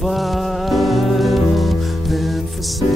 vile, then forsake.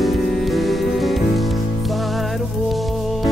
Fight a war,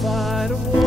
fight a war.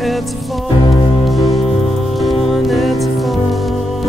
It's fun, it's fun.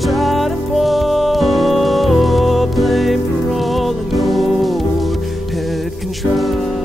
Tried and poor, blame for rolling old, head contrived,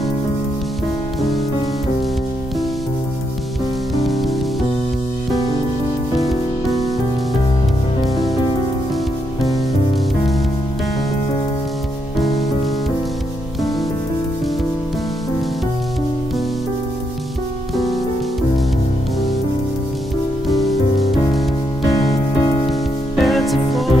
It's fun,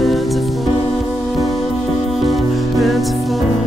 it's fun, it's fun. I